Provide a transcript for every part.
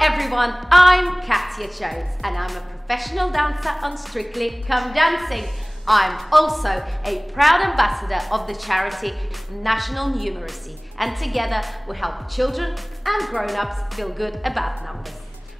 everyone, I'm Katya Jones and I'm a professional dancer on Strictly Come Dancing. I'm also a proud ambassador of the charity National Numeracy and together we help children and grown-ups feel good about numbers.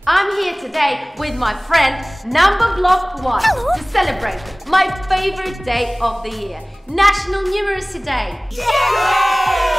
I'm here today with my friend Numberblock 1 Hello. to celebrate my favorite day of the year, National Numeracy Day.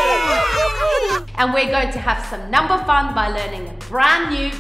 And we're going to have some number fun by learning a brand new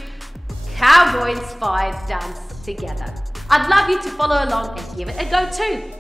cowboy inspired dance together. I'd love you to follow along and give it a go too.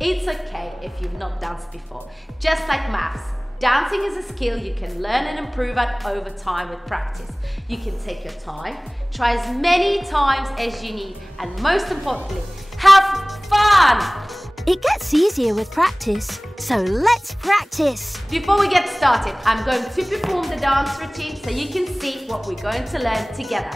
It's okay if you've not danced before. Just like maths, dancing is a skill you can learn and improve at over time with practice. You can take your time, try as many times as you need, and most importantly, have fun! It gets easier with practice, so let's practice. Before we get started, I'm going to perform the dance routine so you can see what we're going to learn together.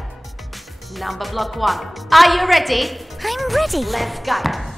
Numberblock one. Are you ready? I'm ready. Let's go.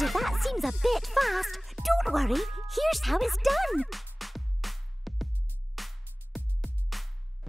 Amazing! And if that seems a bit fast, don't worry. Here's how it's done.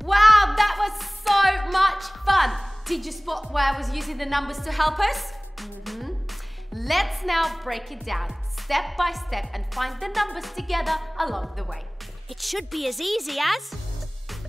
Wow, that was so much fun. Did you spot where I was using the numbers to help us? Mhm. Let's now break it down step by step and find the numbers together along the way. It should be as easy as.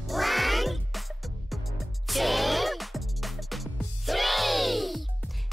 One, two, three.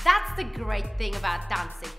That's the great thing about dancing.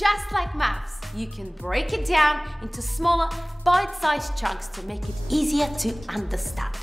Just like maths, you can break it down into smaller, bite sized chunks to make it easier to understand.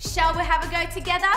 Shall we have a go together?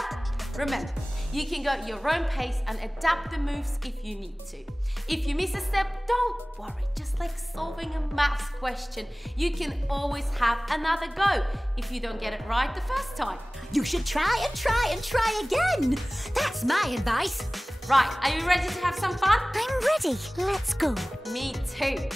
Remember, you can go at your own pace and adapt the moves if you need to. If you miss a step, don't worry, just like solving a maths question, you can always have another go if you don't get it right the first time. You should try and try and try again. That's my advice. Right, are you ready to have some fun? I'm ready. Let's go. Me too.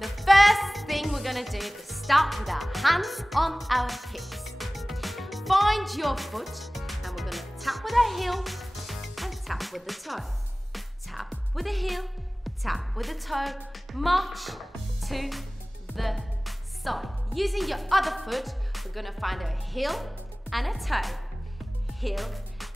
The first thing we're gonna do is start with our hands on our hips. Find your foot with our heel and tap with the toe. Tap with the heel, tap with the toe, march to the side. Using your other foot, we're gonna find a heel and a toe. Heel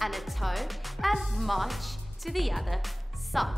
and a toe and march to the other side.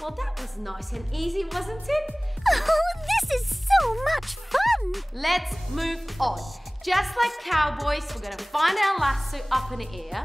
Well, that was nice and easy, wasn't it? Oh, this is so much fun. Let's move on. Just like cowboys, we're gonna find our lasso up in the air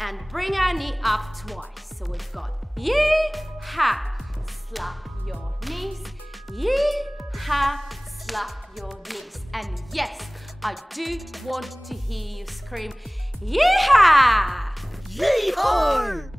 and bring our knee up twice. So we've got yee-ha, slap your knees, yee-ha, slap your knees. And yes, I do want to hear you scream, yee-ha! Yeehaw!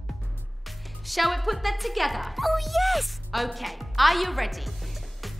Shall we put that together? Oh, yes. Okay, are you ready?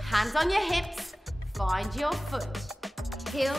Hands on your hips, find your foot. Heel,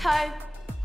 toe,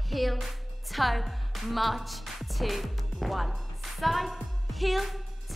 heel, toe, march two, one side. Heel,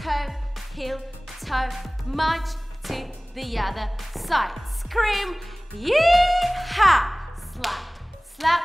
toe, heel, toe, march to the other side. Scream, yee-ha! Slap, slap,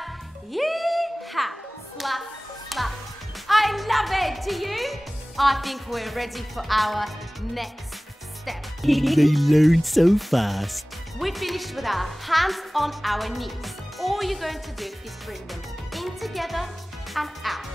yee-ha! Slap, slap. I love it, do you? I think we're ready for our next step. they learn so fast. We finished with our hands on our knees. All you're going to do is bring them in together and out.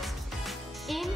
In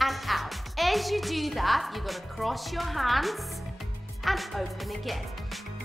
and out. As you do that, you're to cross your hands and open again.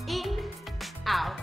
In, out,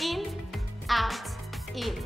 in, out, in,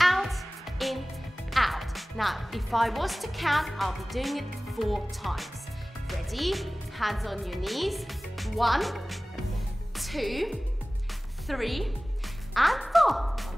out, in, out. Now, if I was to count, I'll be doing it four times. Ready? Hands on your knees. One, two, three, and.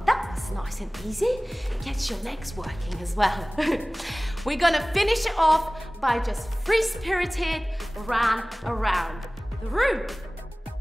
That was nice and easy. Gets your legs working as well. We're gonna finish it off by just free spirited run around the room.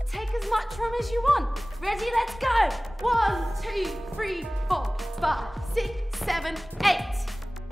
Take as much room as you want. Ready? Let's go. One, two, three, four, five, six, seven, eight.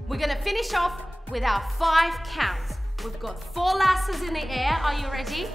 We're gonna finish off with our five counts. We've got four lassos in the air. Are you ready?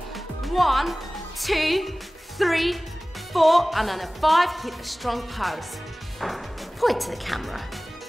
One, two, three, four, and on a five, hit a strong pose. Point to the camera.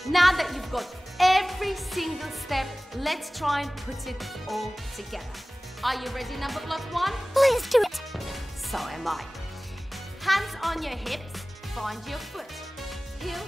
Now that you've got every single step, let's try and put it all together. Are you ready, Numberblock one? Let's do it. So am I. Hands on your hips, find your foot. Heel,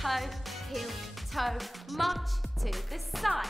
toe, heel, toe, march to the side.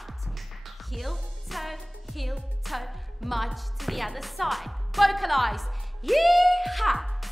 Heel, toe, heel, toe, march to the other side. Vocalize. Yee-ha, slap and slap.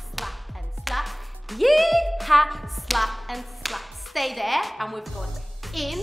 Yee-ha, slap and slap. Stay there and we've got in,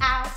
out,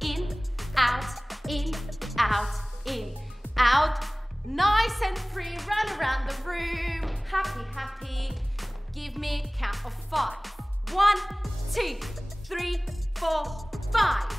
in, out, in, out, in, out. Nice and free, run around the room. Happy, happy. Give me a count of five. One, two, three, four, five.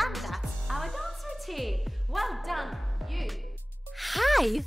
And that's our dance routine. Well done, you. High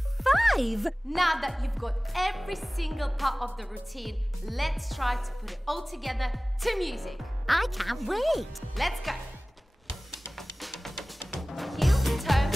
five. Now that you've got every single part of the routine, let's try to put it all together to music. I can't wait. Let's go. Heel, toe,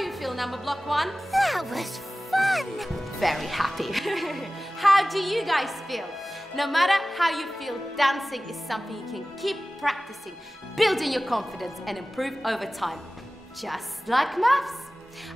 do you feel, Numberblock one? That was fun. Very happy. how do you guys feel? No matter how you feel, dancing is something you can keep practicing, building your confidence and improve over time. Just like maths.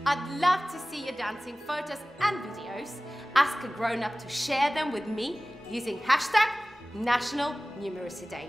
I'd love to see your dancing photos and videos. Ask a grown up to share them with me using hashtag National Numeracy Day.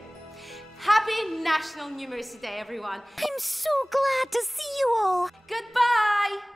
Happy National Numeracy Day, everyone. I'm so glad to see you all. Goodbye!